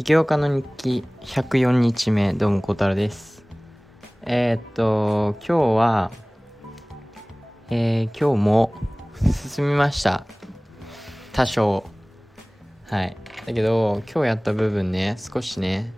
起業家の日記104日目どうも小太郎です。えー、っと今日はえー、今日も進みました。多少。はい。だけど今日やった部分ね少しね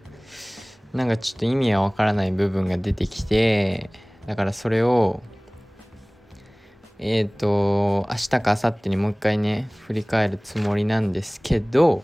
なんかちょっと意味はわからない部分が出てきてだからそれをえっ、ー、と明日か明後日にもう一回ね振り返るつもりなんですけど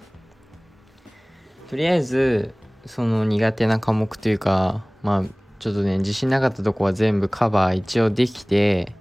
とりあえずその苦手な科目というかまあちょっとね自信なかったとこは全部カバー一応できて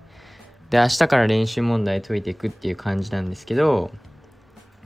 で明日から練習問題解いていくっていう感じなんですけど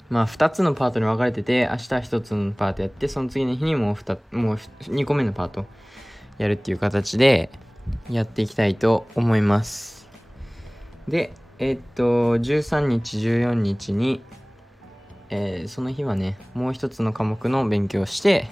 まあ2つのパートに分かれてて明日1つのパートやってその次の日にもう 2, もう2個目のパートやるっていう形でやっていきたいと思います。で、えー、っと、13日、14日に、えー、その日はね、もう一つの科目の勉強して、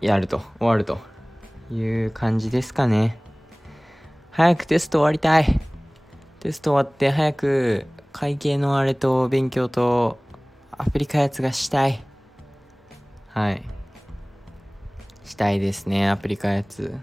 やると、終わるという感じですかね。早くテスト終わりたい。テスト終わって早く会計のあれと勉強とアプリ開発がしたい。はい。したいですね、アプリ開発。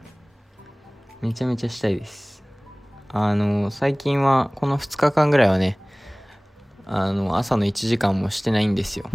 めちゃめちゃしたいです。あの、最近は、この2日間ぐらいはね、あの、朝の1時間もしてないんですよ。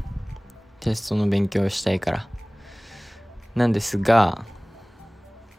テストの勉強をしたいから。なんですが、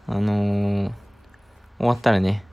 あのー、終わったらね、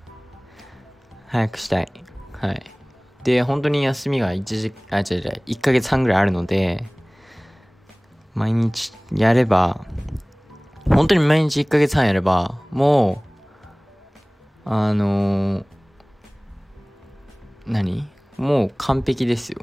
早くしたい。はい。で、本当に休みが1時、あ、違う違う、1ヶ月半ぐらいあるので、毎日やれば、本当に毎日1ヶ月半やれば、もう、あのー、何？もう完璧ですよ。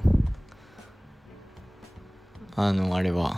あのあれは。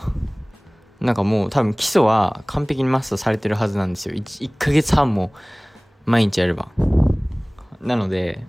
なんかもう多分基礎は完璧にマスターされてるはずなんですよ。1, 1ヶ月半も毎日やれば。なので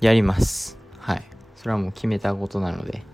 やります。はい。それはもう決めたことなので。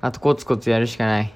あとコツコツやるしかない。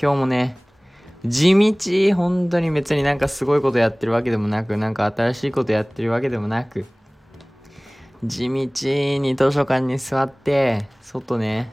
今日もね地道本当に別になんかすごいことやってるわけでもなくなんか新しいことやってるわけでもなく地道に図書館に座って外ね。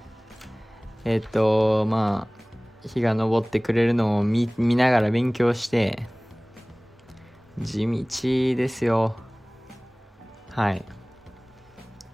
えっとまあ日が昇ってくれるのを見ながら勉強して地道ですよ。はい。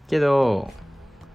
けど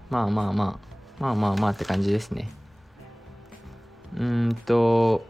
まあまあまあまあまあまあって感じですね。うんと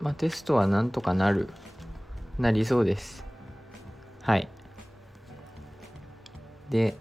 まあテストはなんとかなるなりそうです。はい。で、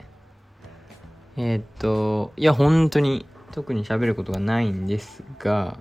えー、っと、いや、本当に特に喋ることがないんですが、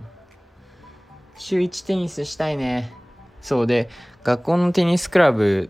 週1テニスしたいね。そうで、学校のテニスクラブ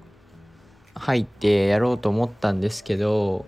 入ってやろうと思ったんですけど、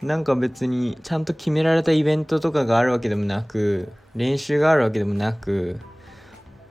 なんか別にちゃんと決められたイベントとかがあるわけでもなく、練習があるわけでもなく、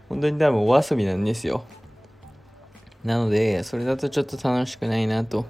本当に多分お遊びなんですよ。なので、それだとちょっと楽しくないなと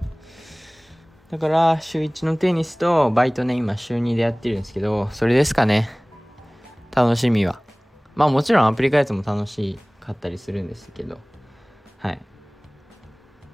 だから週1のテニスとバイトね今週2でやってるんですけどそれですかね。楽しみは。まあもちろんアプリ開発も楽しかったりするんですけど。はい。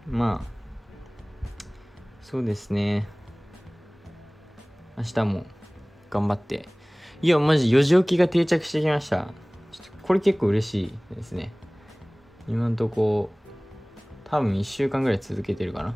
まあそうですね。明日も頑張って。いやマジ4時起きが定着してきました。ちょっとこれ結構嬉しいですね。今んとこ多分1週間ぐらい続けてるかな。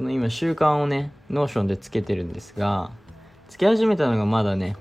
その今習慣をね Notion でつけてるんですがつけ始めたのがまだね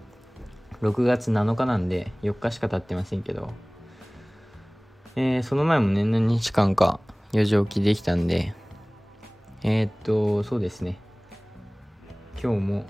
6月7日なんで4日しか経ってませんけどえー、その前もね何日間か4時起きできたんでえー、っとそうですね。今日も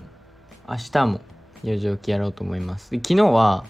明日も4時起きやろうと思います。昨日は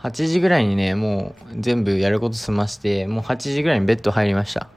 8時ぐらいにねもう全部やること済ましてもう8時ぐらいにベッド入りました。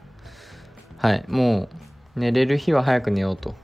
はいもう寝れる日は早く寝ようと。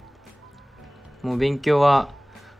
もう勉強は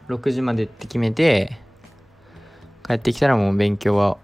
6時までって決めて帰ってきたらもう勉強は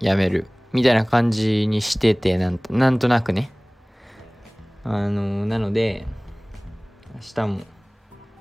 やめる。みたいな感じにしててなんとなんとなくね。あのなので明日も。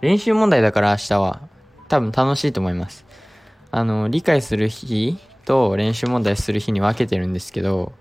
練習問題だから明日は。多分楽しいと思います。あの理解する日と練習問題する日に分けてるんですけど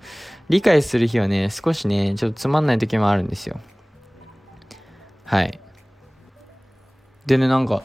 理解する日はね少しねちょっとつまんない時もあるんですよ。はい。でねなんか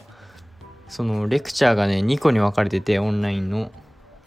そのレクチャーがね2個に分かれててオンラインの。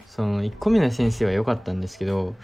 その1個目の先生は良かったんですけど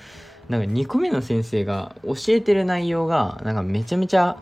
なんか2個目の先生が教えてる内容がなんかめちゃめちゃ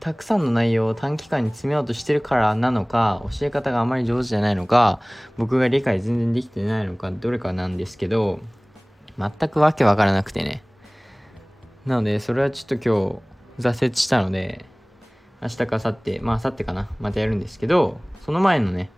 たくさんの内容を短期間に詰めようとしてるからなのか教え方があまり上手じゃないのか僕が理解全然できてないのかどれかなんですけど全くわけわからなくてね。なのでそれはちょっと今日挫折したので明日か明後日まあ明後日かなまたやるんですけどその前のね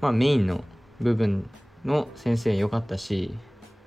まあメインの部分の先生良かったし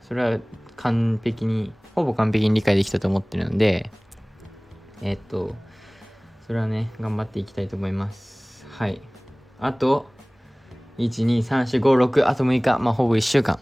それは完璧にほぼ完璧に理解できたと思ってるのでえっとそれはね頑張っていきたいと思います。はい。あと12345 6あと6日まあほぼ1週間。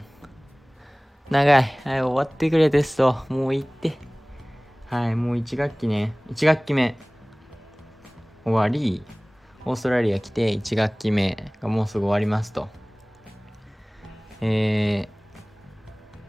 長い。はい終わってくれテストもう行って。はいもう1学期ね。1学期目。終わりオーストラリア来て1学期目がもうすぐ終わりますと。え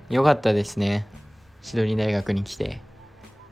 ー、よかったですね。シドニー大学に来て。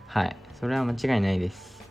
はい。それは間違いないです。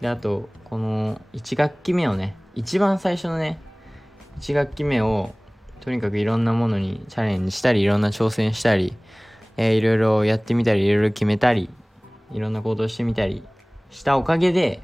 であとこの1学期目をね一番最初のね1学期目をとにかくいろんなものにチャレンジしたりいろんな挑戦したり、えー、いろいろやってみたりいろいろ決めたりいろんな行動してみたりしたおかげで、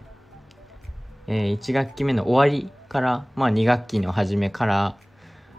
えー、1学期目の終わりからまあ2学期の初めから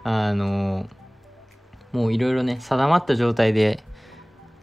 あのもういろいろね定まった状態で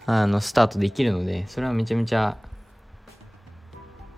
あのスタートできるのでそれはめちゃめちゃ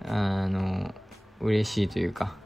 あの嬉しいというか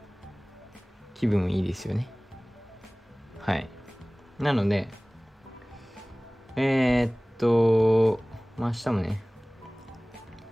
気分いいですよね。はい。なのでえー、っとまあ明日もね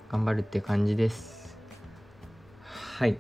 頑張るって感じです。はい。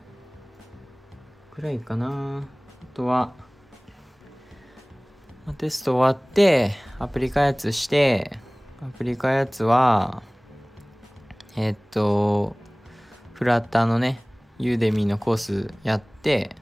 くらいかな。あとはテスト終わってアプリ開発してアプリ開発はえっとフラッターのねユーデミーのコースやって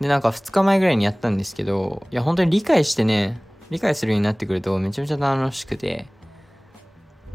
でなんか2日前ぐらいにやったんですけどいや本当に理解してね理解するようになってくるとめちゃめちゃ楽しくて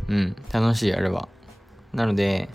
うん楽しいあれは。なので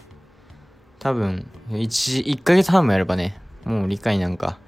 多分 1, 1ヶ月半もやればねもう理解なんか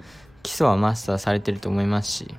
基礎はマスターされてると思いますし。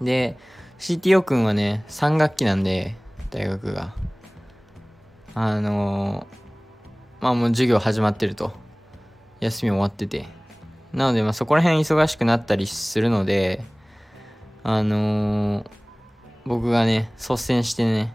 で CTO 君はね3学期なんで大学が。あのー、まあもう授業始まってると。休み終わってて。なのでまあそこら辺忙しくなったりするのであのー、僕がね率先してね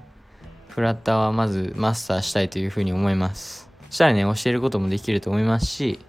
フラッターはまずマスターしたいというふうに思います。したらね教えることもできると思いますし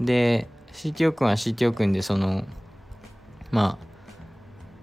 で CTO 君は CTO 君でそのまあ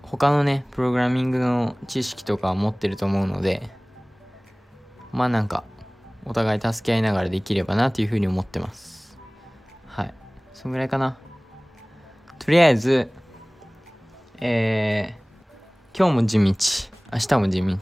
他のねプログラミングの知識とか持ってると思うのでまあなんかお互い助け合いながらできればなというふうに思ってます。はい。そんぐらいかな。とりあえずえー、今日も地道。明日も地道。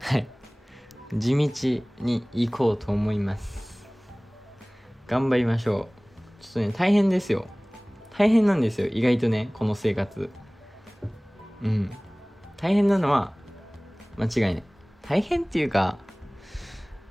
はい。地道に行こうと思います。頑張りましょう。ちょっとね大変ですよ。大変なんですよ意外とねこの生活。うん。大変なのは間違いない。大変っていうか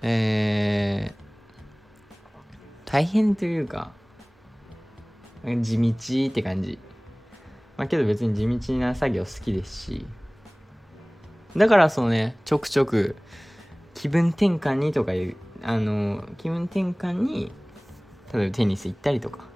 えー、大変というか地道って感じ。まあけど別に地道な作業好きですし。だからそのねちょくちょく気分転換にとかいうあの気分転換に例えばテニス行ったりとか。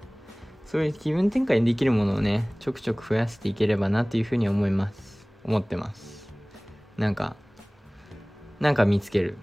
そういう気分転換にできるものをねちょくちょく増やしていければなというふうに思います。思ってます。なんかなんか見つける。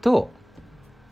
と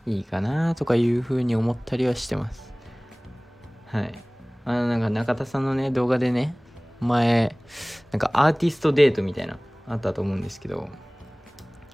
いいかなとかいうふうに思ったりはしてます。はい。あのなんか中田さんのね動画でね前なんかアーティストデートみたいなあったと思うんですけど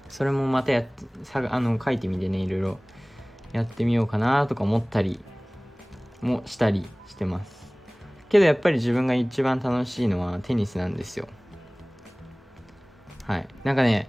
それもまたやあの書いてみてねいろいろ。やってみようかなとか思ったりもしたりしてます。けどやっぱり自分が一番楽しいのはテニスなんですよ。はい。なんかね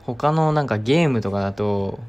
他のなんかゲームとかだと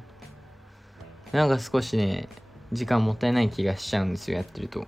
なんか少しね時間もったいない気がしちゃうんですよやってると。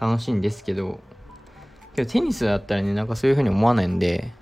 楽しいんですけどけどテニスだったらねなんかそういう風に思わないんで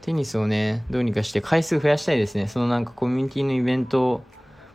テニスをねどうにかして回数増やしたいですね。そのなんかコミュニティのイベント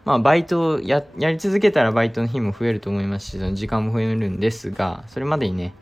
まあバイトややり続けたらバイトの日も増えると思いますしその時間も増えるんですがそれまでにね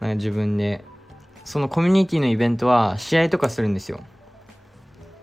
なんか自分でそのコミュニティのイベントは試合とかするんですよ。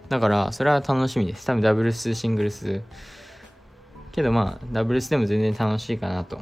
だからそれは楽しみです。多分ダブルスシングルス。けどまあダブルスでも全然楽しいかなと。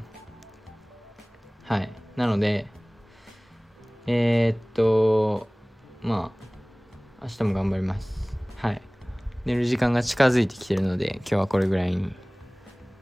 はい。なのでえー、っとまあ明日も頑張ります。寝る時間が近づいてきてるので今日はこれぐらいに。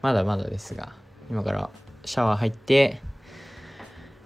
まだまだですが今からシャワー入って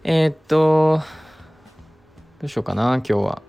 えー、っとどうしようかな今日は。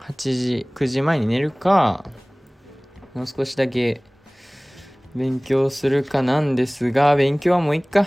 8時9時前に寝るかもう少しだけ勉強するかなんですが勉強はもういっか。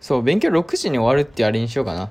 そう勉強6時に終わるってあれにしようかな。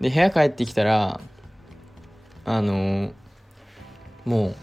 で部屋帰ってきたらあのー、もう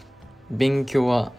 勉強は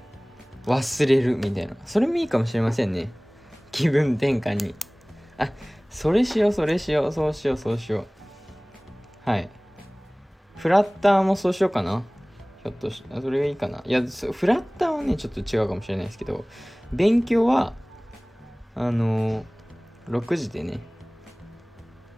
忘れるみたいな。それもいいかもしれませんね。気分転換に。あそれしようそれしようそうしようそうしよう。はい。フラッターもそうしようかな。ひょっとしそれがいいかな。いやフラッターはねちょっと違うかもしれないですけど。勉強はあのー、6時でね。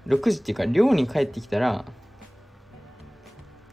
6時っていうか寮に帰ってきたら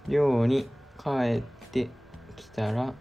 寮に帰ってきたら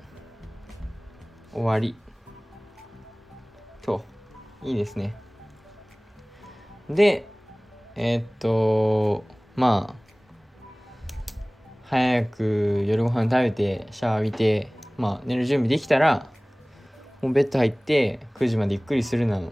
終わり。といいですね。でえー、っとまあ早く夜ご飯食べてシャワー浴びてまあ寝る準備できたらもうベッド入って9時までゆっくりするなの。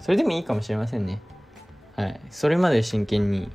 それでもいいかもしれませんね。はい。それまで真剣に。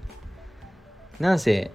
なんせ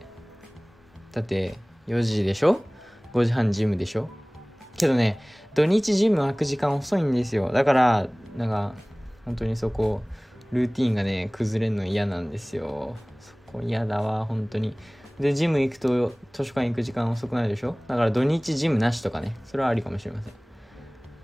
だって4時でしょ？5時半ジムでしょ？けどね土日ジム開く時間遅いんですよ。だからなんか本当にそこルーティンがね崩れるの嫌なんですよ。そこ嫌だわ本当に。でジム行くと図書館行く時間遅くなるでしょ？だから土日ジムなしとかねそれはありかもしれません。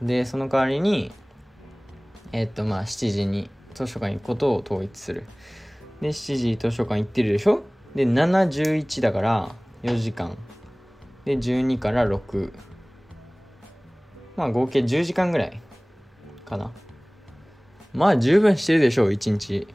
でその代わりにえー、っとまあ7時に図書館行くことを統一する。で7時図書館行ってるでしょ？で711だから4時間。で12から6まあ合計10時間ぐらいかな。まあ十分してるでしょう1日。い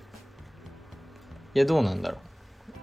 やどうなんだろう。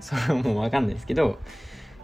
それはもう分かんないですけど。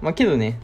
まあけどね。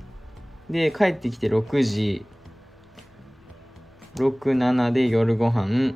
で帰ってきて6時。67で夜ご飯。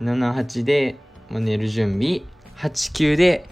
78で、まあ、寝る準備。89で、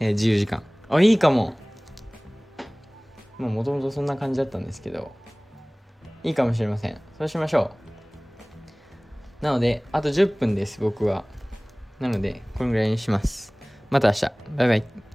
えー、自由時間。あいいかも。まもともとそんな感じだったんですけどいいかもしれません。そうしましょう。なのであと10分です僕は。なのでこのぐらいにします。また明日。バイバイ。